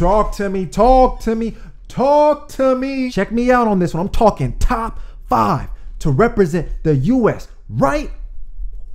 Talk to me, talk to me, talk to me. Check me out on this one. I'm talking top five to represent the U.S. right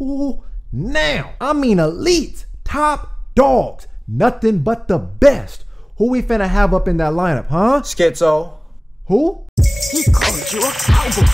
Ooh, now. I mean elite, top dogs, nothing but the best. Who we finna have up in that lineup, huh? Skitzo. Who? He called you a cowboy.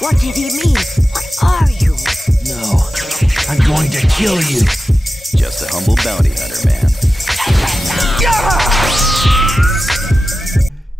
What did he mean? What are you? No, I'm going to kill you. Just a humble bounty hunter, man.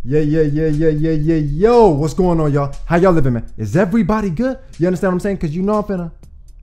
Yeah, yeah, yeah, yeah, yeah, yeah, yo. What's going on, y'all? How y'all living, man? Is everybody good? You understand what I'm saying? Cause you know I'm finna,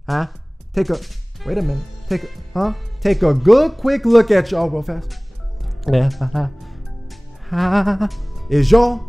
huh? Take a, wait a minute. Take a, huh? Take a good quick look at y'all real fast. Yeah. Is y'all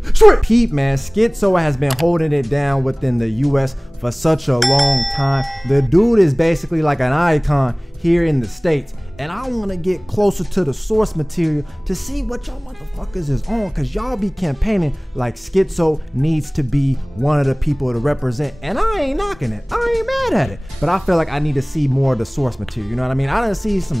Sweet. Pete, man, Skitzo has been holding it down within the US for such a long time. The dude is basically like an icon here in the States. And I want to get closer to the source material to see what y'all motherfuckers is on. Cause y'all be campaigning like Skitzo needs to be one of the people to represent. And I ain't knocking it. I ain't mad at it. But I feel like I need to see more of the source material. You know what I mean? I didn't see some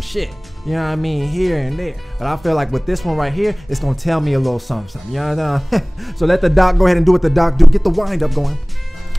shit. You know what I mean? Here and there. But I feel like with this one right here, it's gonna tell me a little something, something. You know what I mean? so let the doc go ahead and do what the doc do. Get the wind up going.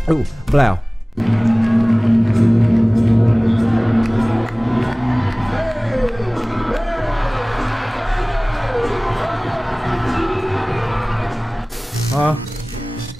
Ooh, blow.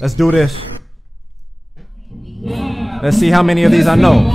Let's do this. Let's see how many of these I know.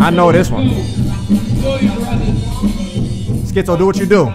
I know this one. Skitzo, do what you do.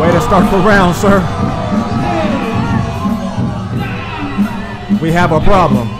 Way to start the round, sir. We have a problem.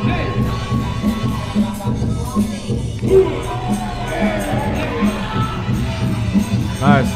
Nice.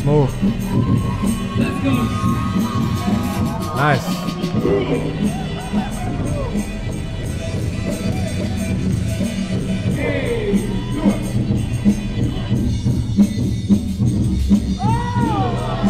Smooth. Nice.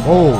Oh.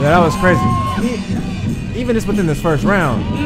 Yeah, that was crazy. He, even just within this first round,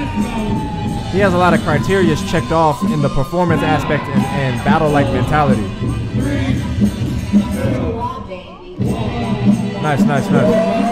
he has a lot of criteria checked off in the performance aspect and, and battle-like mentality. Nice, nice, nice.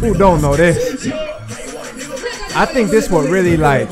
Who don't know this? I think this what really like.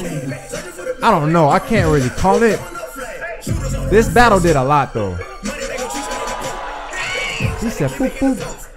I don't know. I can't really call it. This battle did a lot though. He said boop boop.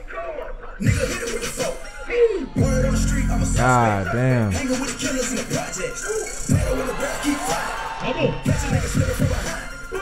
God damn.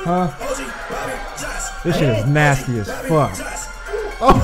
Huh? This shit is nasty as fuck. Oh.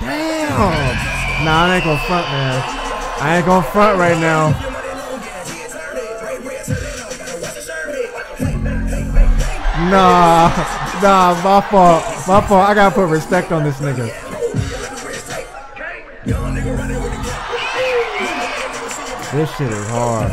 Damn. Nah, I ain't gonna front, man. I ain't gonna front right now. Nah, nah, my fault. My fault. I gotta put respect on this nigga. This shit is hard.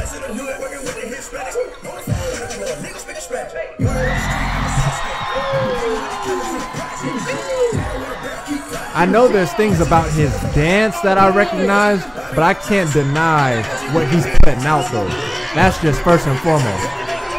I know there's things about his dance that I recognize, but I can't deny what he's putting out though. That's just first and foremost.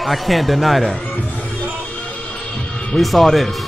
I can't deny that. We saw this.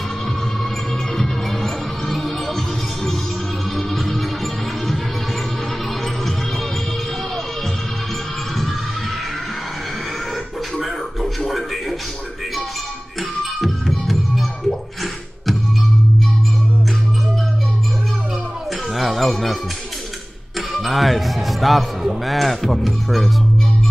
Stops it. Mad fucking crisp.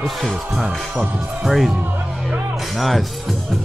This shit is kind of fucking crazy. Nice.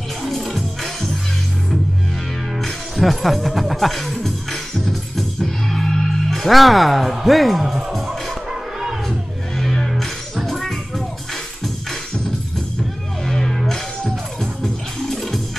God damn.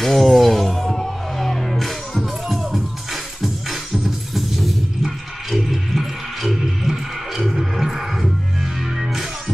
Whoa.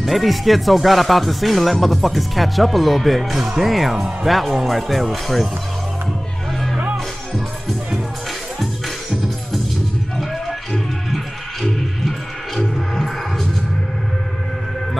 Maybe Skitzo got up out the seam and let motherfuckers catch up a little bit. Cause damn, that one right there was crazy.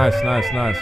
Nice, nice, nice.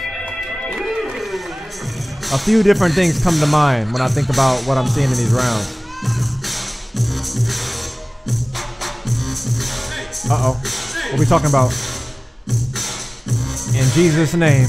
A few different things come to mind when I think about what I'm seeing in these rounds. Uh oh. What are we talking about? In Jesus' name.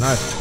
Nice.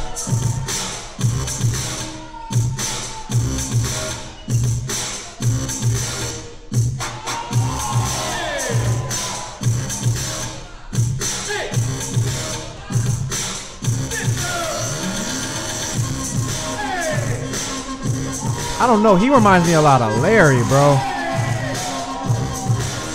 I don't know. He reminds me a lot of Larry, bro.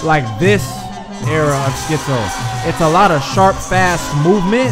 Like this era of Skitzo. It's a lot of sharp, fast movement.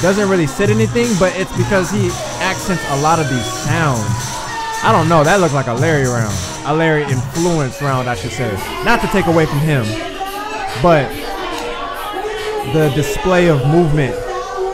Doesn't really sit anything, but it's because he accents a lot of these sounds. I don't know. That looked like a Larry round. A Larry influence round, I should say. Not to take away from him, but the display of movement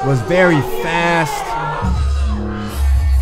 was very fast.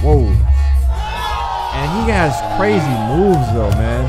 Whoa. He has crazy moves though, man.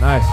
Nice.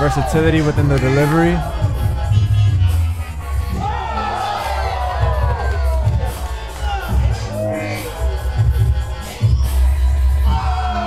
Versatility within the delivery.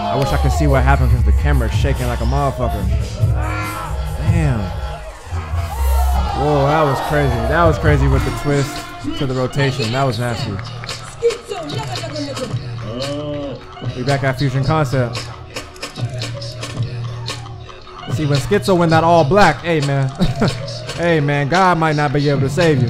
I wish I could see what happened because the camera's shaking like a motherfucker. Damn. Whoa, that was crazy. That was crazy with the twist to the rotation. That was nasty. We back at Fusion Concept. See, when Skitzo win that all black, hey man, hey man, God might not be able to save you.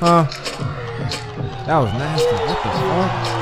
Huh? That was nasty. What the fuck?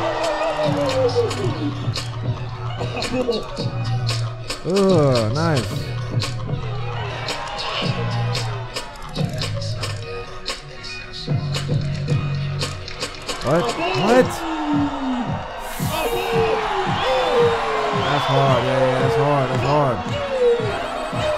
Ugh, nice. What? What? Hard. Yeah, yeah, that's hard. That's hard.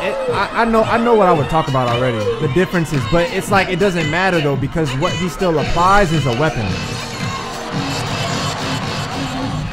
It, I, I know, I know what I would talk about already. The differences, but it's like it doesn't matter though because what he still applies is a weapon.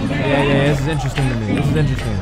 Yeah, yeah, this is interesting to me. This is interesting.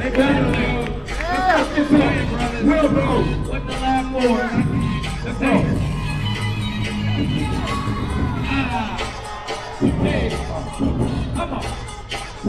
Nice.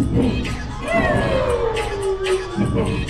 Whoa,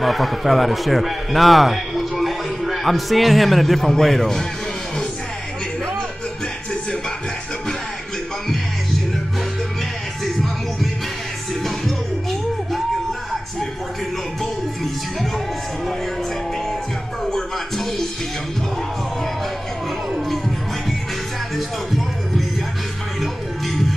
Motherfucker fell out of chair. Nah, I'm seeing him in a different way though.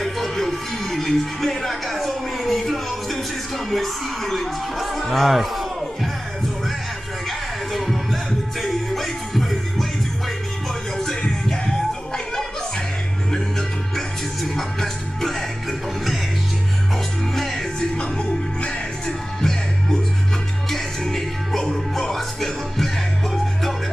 Man, I got so many flows, them shits come with ceilings. Nice.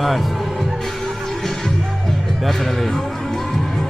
Nice. Definitely.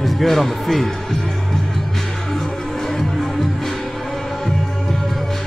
He's good on the feet.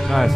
Nice.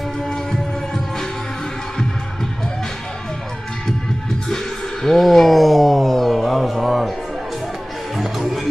Whoa, that was hard.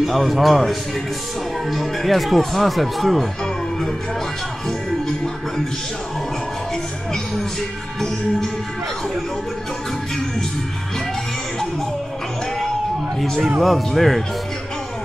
That was hard. He has cool concepts too. Music, voodoo. I don't know, but don't confuse He, he loves lyrics. Your arm,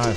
Nice.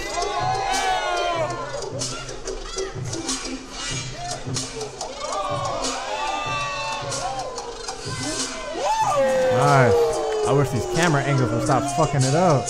Nice. I wish these camera angles would stop fucking it up.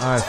Nice.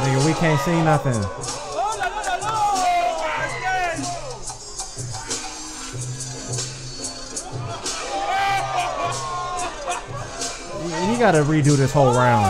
Nigga, we can't see nothing. Gotta redo this whole round.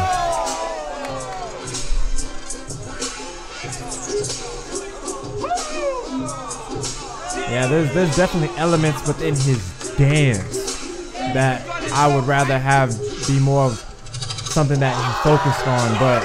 Yeah, there's there's definitely elements within his dance that I would rather have be more of something that he's focused on, but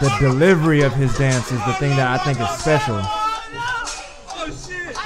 the delivery of his dance is the thing that I think is special.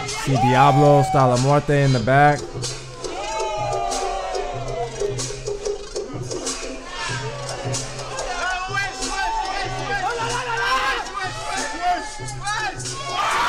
See Diablo, Stala Muerte in the back.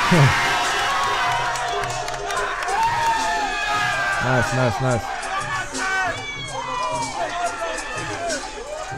Nice, nice, nice.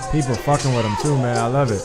People fucking with him too, man. I love it.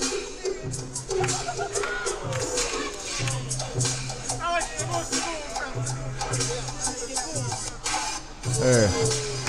There.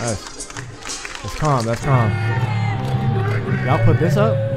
Nice. That's calm. That's calm. Y'all put this up?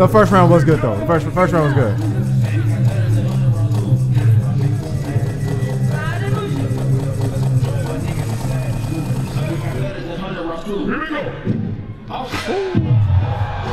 The first round was good though. The first first round was good.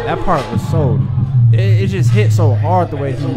That part was so it, it just hit so hard the way he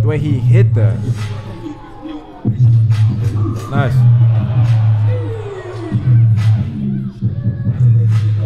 the way he hit that. Nice.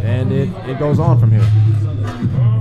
And it, it goes on from here.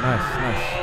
Nice, nice.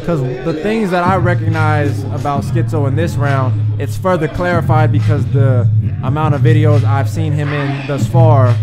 Because the things that I recognize about Skitzo in this round, it's further clarified because the amount of videos I've seen him in thus far,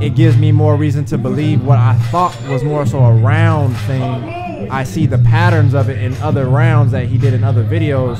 it gives me more reason to believe what I thought was more so a round thing. I see the patterns of it in other rounds that he did in other videos.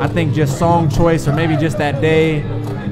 I think just song choice or maybe just that day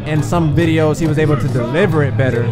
in some videos he was able to deliver it better.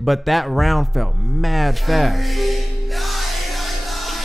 But that round felt mad fast.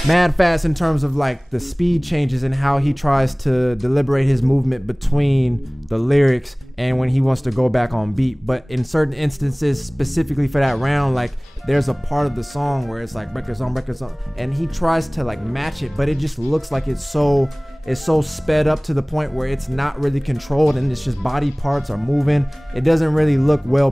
Mad fast in terms of like the speed changes and how he tries to deliberate his movement between the lyrics and when he wants to go back on beat. But in certain instances, specifically for that round, like there's a part of the song where it's like records on records on, and he tries to like match it, but it just looks like it's so it's so sped up to the point where it's not really controlled and it's just body parts are moving. It doesn't really look well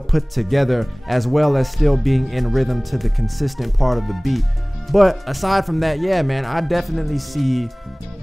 put together as well as still being in rhythm to the consistent part of the beat. But aside from that, yeah, man, I definitely see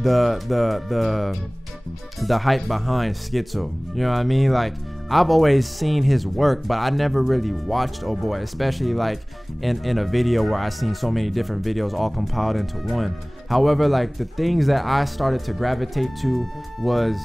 the the the the hype behind Skitzo. You know what I mean? Like I've always seen his work, but I never really watched Oh Boy, especially like in in a video where I seen so many different videos all compiled into one. However, like the things that I started to gravitate to was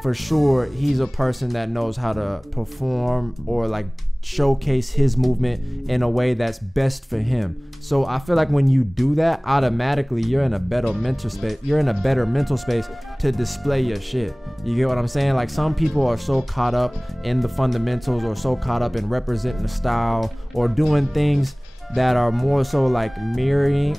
for sure he's a person that knows how to perform or like showcase his movement in a way that's best for him. So I feel like when you do that, automatically you're in a better mental space. You're in a better mental space to display your shit. You get what I'm saying? Like some people are so caught up in the fundamentals or so caught up in representing the style or doing things that are more so like mirroring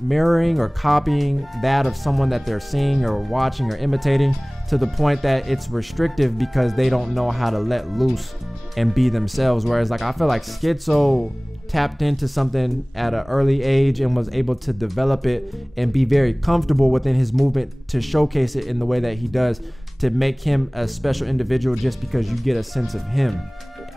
mirroring or copying that of someone that they're seeing or watching or imitating to the point that it's restrictive because they don't know how to let loose and be themselves. Whereas like I feel like Skitzo tapped into something at an early age and was able to develop it and be very comfortable within his movement to showcase it in the way that he does to make him a special individual just because you get a sense of him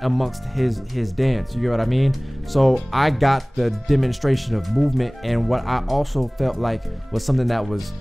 amongst his his dance you get what i mean so i got the demonstration of movement and what i also felt like was something that was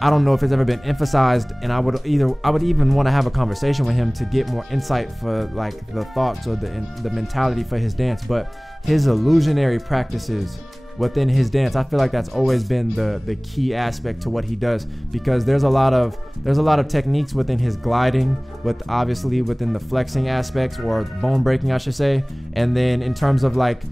I don't know if it's ever been emphasized, and I would either I would even want to have a conversation with him to get more insight for like the thoughts or the the mentality for his dance. But his illusionary practices within his dance, I feel like that's always been the the key aspect to what he does because there's a lot of there's a lot of techniques within his gliding, with obviously within the flexing aspects or bone breaking, I should say, and then in terms of like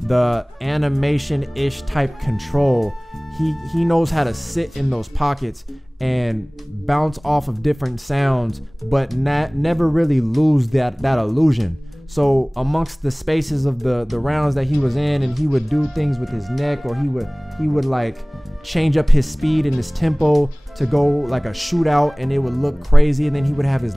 the animation-ish type control he he knows how to sit in those pockets and bounce off of different sounds but not never really lose that that illusion so amongst the spaces of the the rounds that he was in and he would do things with his neck or he would he would like change up his speed and his tempo to go like a shootout and it would look crazy. And then he would have his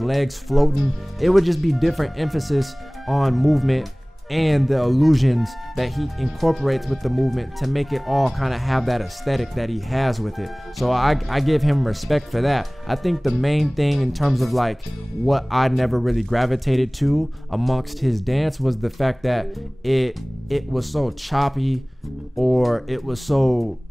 legs floating. It would just be different emphasis on movement and the illusions that he incorporates with the movement to make it all kind of have that aesthetic that he has with it. So I, I give him respect for that. I think the main thing in terms of like what I never really gravitated to amongst his dance was the fact that it it was so choppy or it was so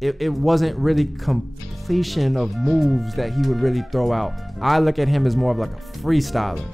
it, it wasn't really completion of moves that he would really throw out. I look at him as more of like a freestyler.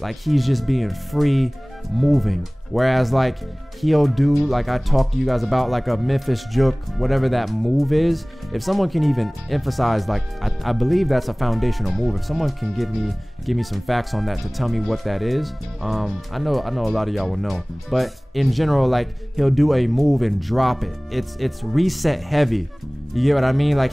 Like he's just being free moving. Whereas like he'll do like I talked to you guys about like a Memphis juke, whatever that move is. If someone can even emphasize like I, I believe that's a foundational move. If someone can give me give me some facts on that to tell me what that is, um, I know I know a lot of y'all will know. But in general, like he'll do a move and drop it. It's it's reset heavy. You get what I mean? Like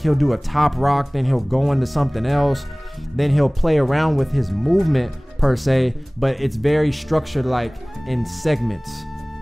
he'll do a top rock, then he'll go into something else, then he'll play around with his movement per se, but it's very structured like in segments.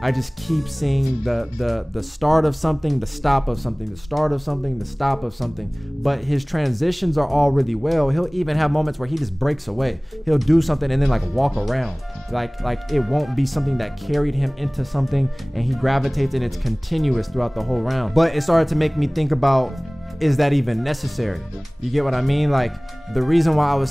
I just keep seeing the the the start of something, the stop of something, the start of something, the stop of something. But his transitions are all really well. He'll even have moments where he just breaks away. He'll do something and then like walk around. Like like it won't be something that carried him into something and he gravitates and it's continuous throughout the whole round. But it started to make me think about is that even necessary? You get what I mean? Like the reason why I was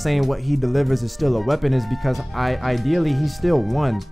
saying what he delivers is still a weapon is because I ideally he still won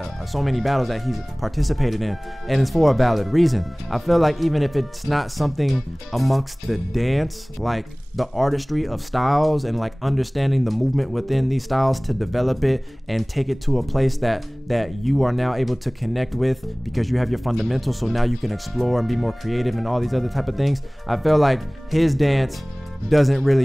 uh, so many battles that he's participated in and it's for a valid reason. I feel like even if it's not something amongst the dance like the artistry of styles and like understanding the movement within these styles to develop it and take it to a place that that you are now able to connect with because you have your fundamentals so now you can explore and be more creative and all these other type of things i feel like his dance doesn't really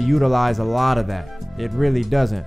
utilize a lot of that. It really doesn't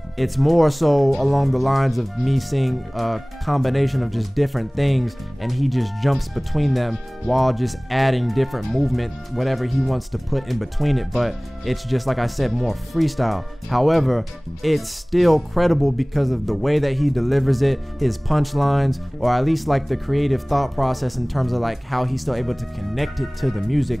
it's more so along the lines of me seeing a combination of just different things and he just jumps between them while just adding different movement whatever he wants to put in between it. But it's just like i said more freestyle. However it's still credible because of the way that he delivers it his punchlines or at least like the creative thought process in terms of like how he's still able to connect it to the music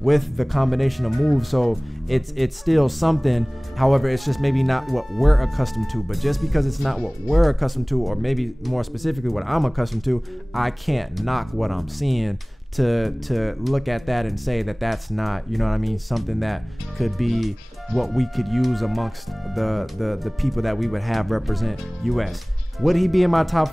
with the combination of moves. So it's it's still something. However it's just maybe not what we're accustomed accustomed to. But just because it's not what we're accustomed to, or maybe more specifically what I'm accustomed to, I can't knock what I'm seeing to to look at that and say that that's not you know what I mean something that could be what we could use amongst the the the people that we would have represent US would he be in my top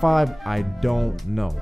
five? I don't know.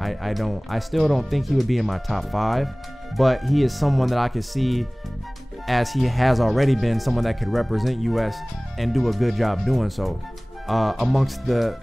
I I don't I still don't think he would be in my top five but he is someone that I could see as he has already been someone that could represent US and do a good job doing so. Uh, amongst the,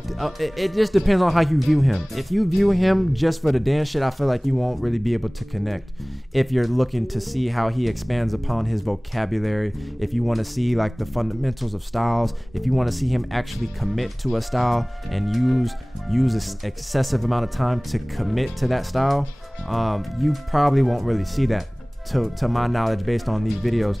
uh, it, it, just depends on how you view him. If you view him just for the dance shit, I feel like you won't really be able to connect. If you're looking to see how he expands upon his vocabulary, if you want to see like the fundamentals of styles, if you want to see him actually commit to a style and use use an excessive amount of time to commit to that style, um, you probably won't really see that to, to my knowledge based on these videos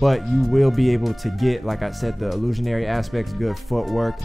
but you will be able to get like i said the illusionary aspects good footwork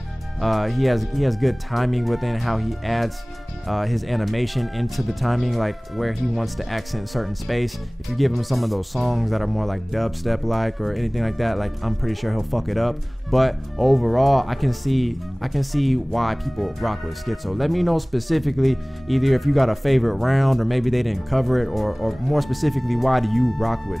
Uh, he has he has good timing within how he adds uh, his animation into the timing, like where he wants to accent certain space. If you give him some of those songs that are more like dubstep like or anything like that, like I'm pretty sure he'll fuck it up. But overall, I can see I can see why people rock with Skitzo. Let me know specifically either if you got a favorite round or maybe they didn't cover it, or or more specifically, why do you rock with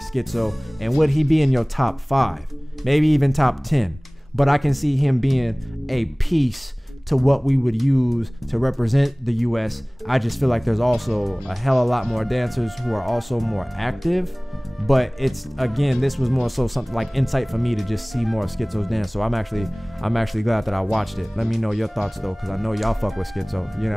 Skitzo? And would he be in your top five? Maybe even top ten. But I can see him being a piece to what we would use to represent the US. I just feel like there's also a hell of a lot more dancers who are also more active. But it's again, this was more so something like insight for me to just see more of Skitzo's dance. So I'm actually I'm actually glad that I watched it. Let me know your thoughts though, because I know y'all fuck with Skitzo. You know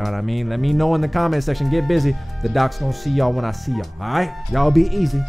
what I mean? Let me know in the comment section. Get busy. The doc's gonna see y'all when I see y'all. Alright? Y'all be easy.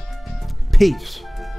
Peace.